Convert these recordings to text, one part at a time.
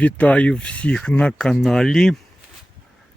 Вітаю всіх на каналі.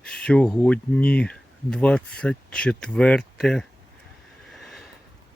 Сьогодні 24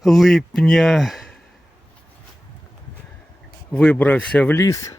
липня. Вибрався в ліс.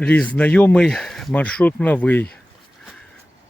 Ліс знайомий, маршрут новий.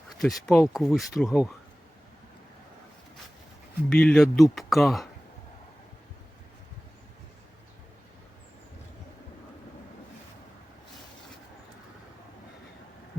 Хтось палку вистругав біля дубка.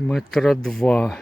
Метра два.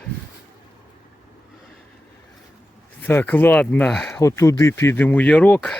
Так, ладно, отуди підемо ярок,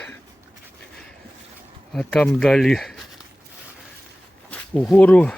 а там далі угору,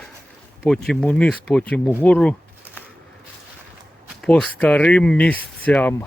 потім униз, потім угору по старим місцям.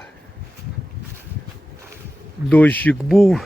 Дощик був,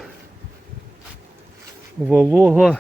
волога.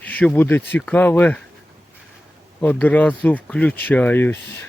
Що буде цікаве, одразу включаюсь.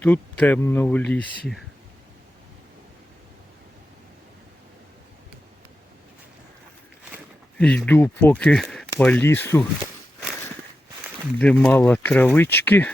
Тут темно в лісі. Йду поки по лісу, де мало травички.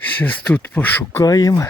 Зараз тут пошукаємо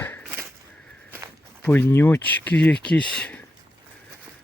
пеньочки якісь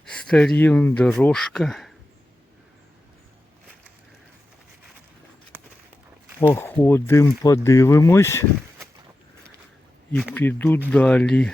старі, дорожка. Походимо, подивимось і піду далі.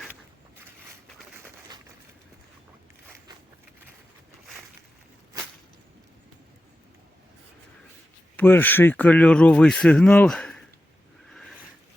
Перший кольоровий сигнал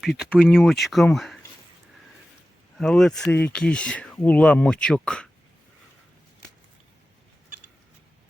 під пеньочком, але це якийсь уламочок.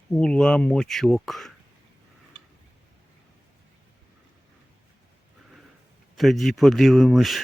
Уламочок. Тоді подивимось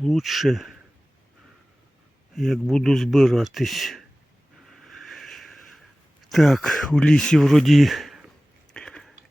лучше, як буду збиратись. Так, у лісі вроді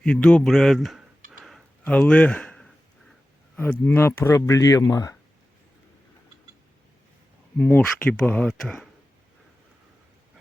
і добре, але одна проблема. Мошки багато.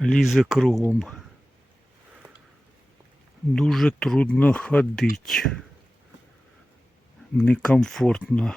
Лізе кругом. Дуже трудно ходити. Некомфортно.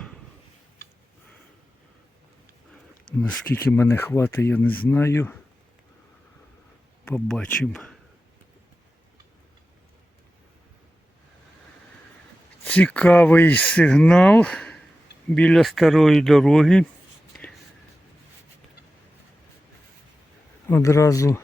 Наскільки мене хватить, я не знаю. Побачимо. Цікавий сигнал біля старої дороги. Одразу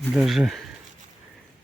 даже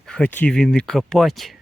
хотів і не копати.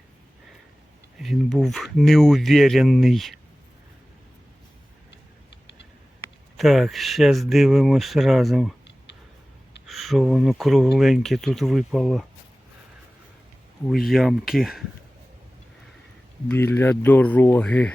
Він був неуверенний. Так, зараз дивимось разом, що воно кругленьке тут випало у ямки біля дороги.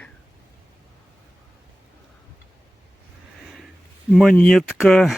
Монетка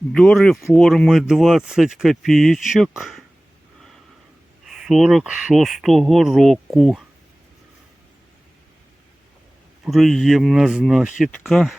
до реформи 20 копійочок 46-го року. Приємна знахідка.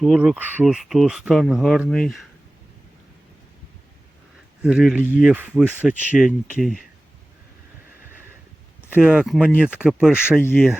46-го стан гарний. Рельєф височенький. Так, монетка перша є.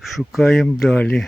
Шукаємо далі.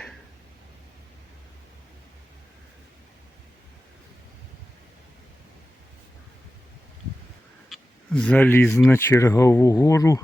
Заліз на чергову гору.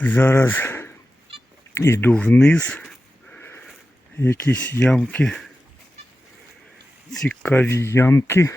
Зараз йду вниз. Якісь ямки. Цікаві ямки.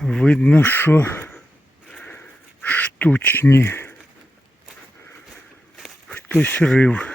Видно, що штучні. Хтось рив.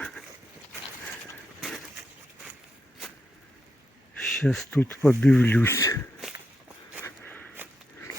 Зараз тут подивлюсь.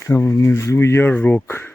Там внизу ярок.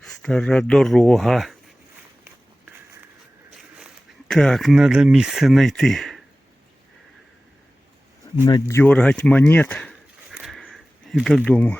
Стара дорога. Так, треба місце знайти. Надергать монет і додому.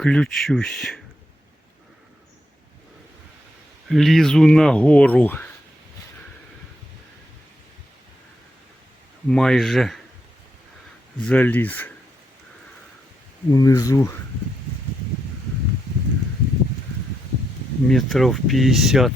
включусь. Лізу на гору. Майже заліз. Унизу метров 50.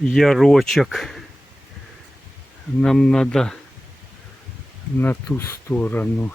Ярочок. Нам надо на ту сторону.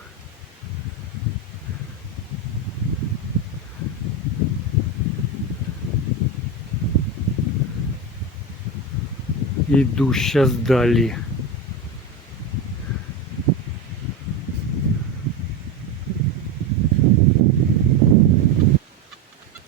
Иду сейчас далі.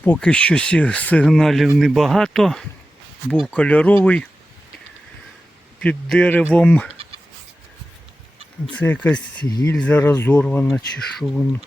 Поки що сигналів небагато. Був кольоровий під деревом. Це якась гільза розорвана чи що воно.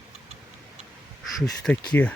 Щось таке.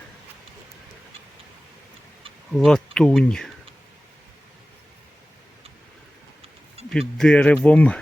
Латунь. Під деревом.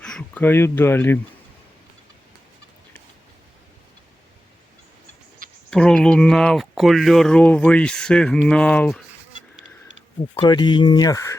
Шукаю далі. Пролунав кольоровий сигнал у коріннях.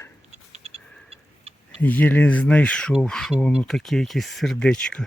Єлі знайшов, що воно таке якесь сердечко.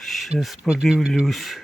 Щас подивлюсь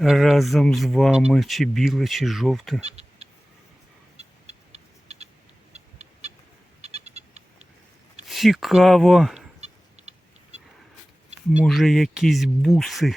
разом з вами, чи біле, чи жовте. Цікаво. Може якісь буси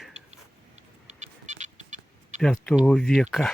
п'ятого віка.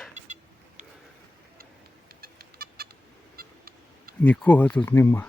Нікого тут нема.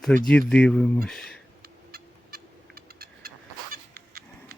Тоді дивимось.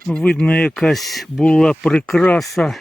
Видно, якась була прикраса.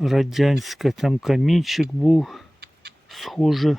Радянська там камінчик був схоже.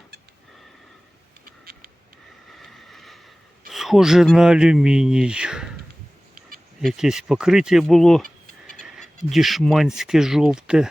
Схоже на алюміній. Якесь покриття було дішманське жовте.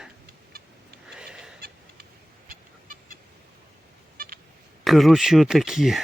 Коротше, отакі.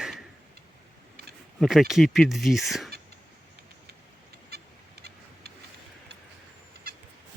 Отакий підвіз.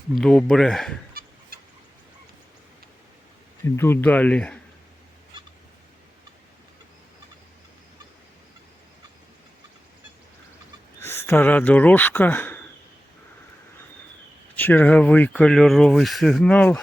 Добре. Іду далі. Стара дорожка. Черговий кольоровий сигнал.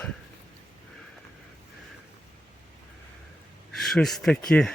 Щось таке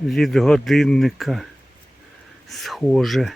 від годинника схоже.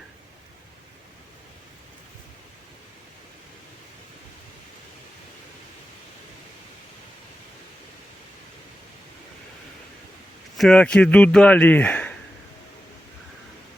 Так, іду далі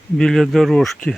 біля дорожки.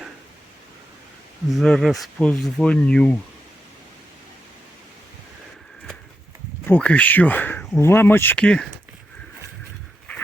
Зараз позвоню. Поки що уламочки,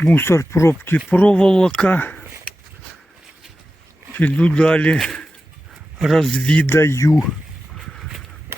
мусор пробки проволока. Піду далі розвідаю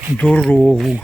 дорогу.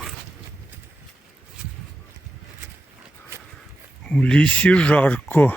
У лісі жарко.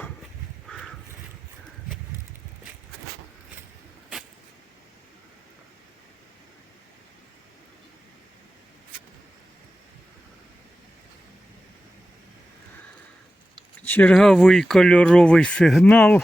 Черговий кольоровий сигнал.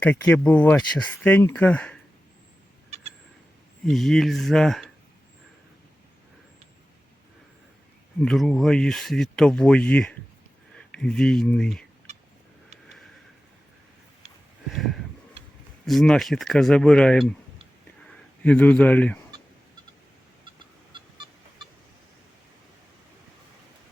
Таке бува частенько. Гільза Другої світової війни. Знахідка забираємо. Іду далі.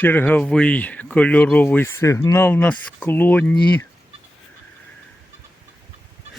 Черговий кольоровий сигнал на склоні.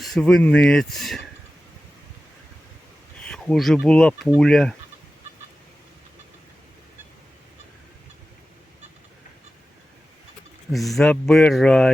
Свинець. Схоже була пуля. Забираємо.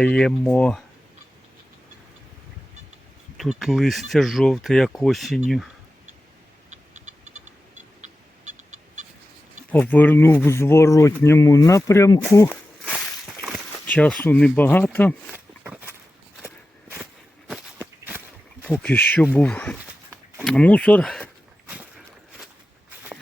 Тут листя жовте, як осінню. Повернув в зворотньому напрямку. Часу небагато. Поки що був мусор.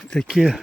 Таке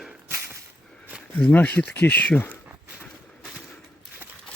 знахідки, що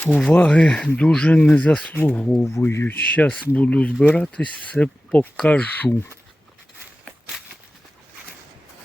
уваги дуже не заслуговують. Зараз буду збиратись, все покажу.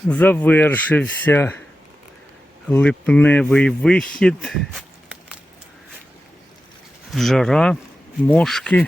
Завершився липневий вихід. Жара, мошки,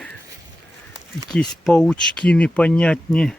якісь паучки непонятні.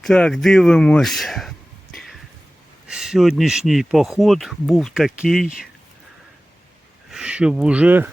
Так, дивимось. Сьогоднішній поход був такий, щоб уже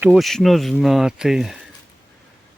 точно знати,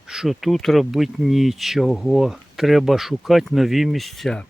що тут робити нічого. Треба шукати нові місця.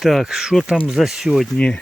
Так, що там за сьогодні?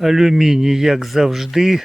Алюміній, як завжди.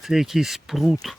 Це якийсь прут.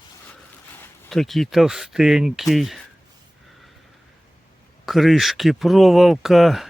Такий товстенький. Кришки, проволока,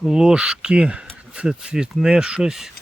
ложки, це цвітне щось.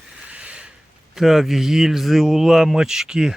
Так, гільзи, уламочки,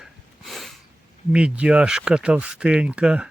мідяшка товстенька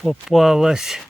попалась.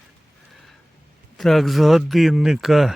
Так, з годинника.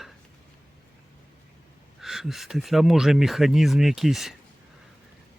Щось таке, а може механізм якийсь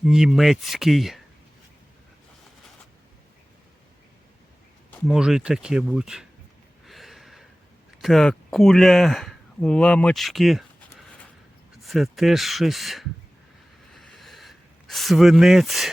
німецький. Може і таке бути. Так, куля, уламочки. Це теж щось. Свинець.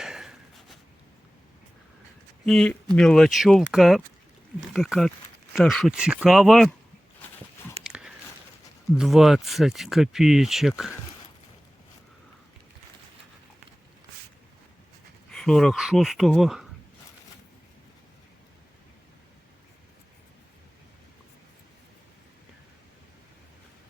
І мілочовка така та, що цікава. 20 копеечек. 46-го.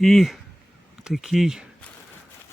І такий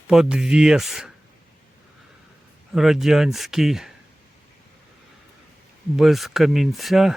подвес радянський без камінця,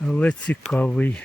але цікавий.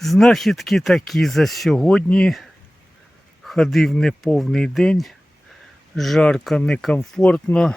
Знахідки такі за сьогодні. Ходив неповний день, жарко, некомфортно.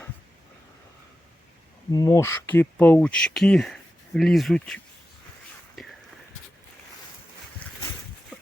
Мошки, паучки лізуть.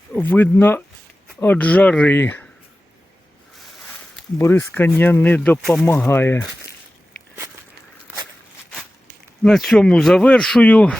Видно від жари. Бризкання не допомагає. На цьому завершую.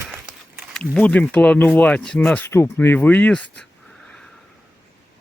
Будемо планувати наступний виїзд.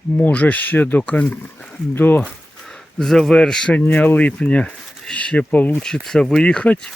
Може ще до, кон- до завершення липня ще вийде виїхати.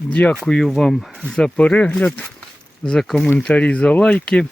Дякую вам за перегляд, за коментарі, за лайки.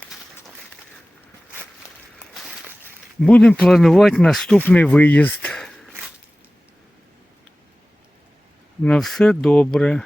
Будемо планувати наступний виїзд. На все добре.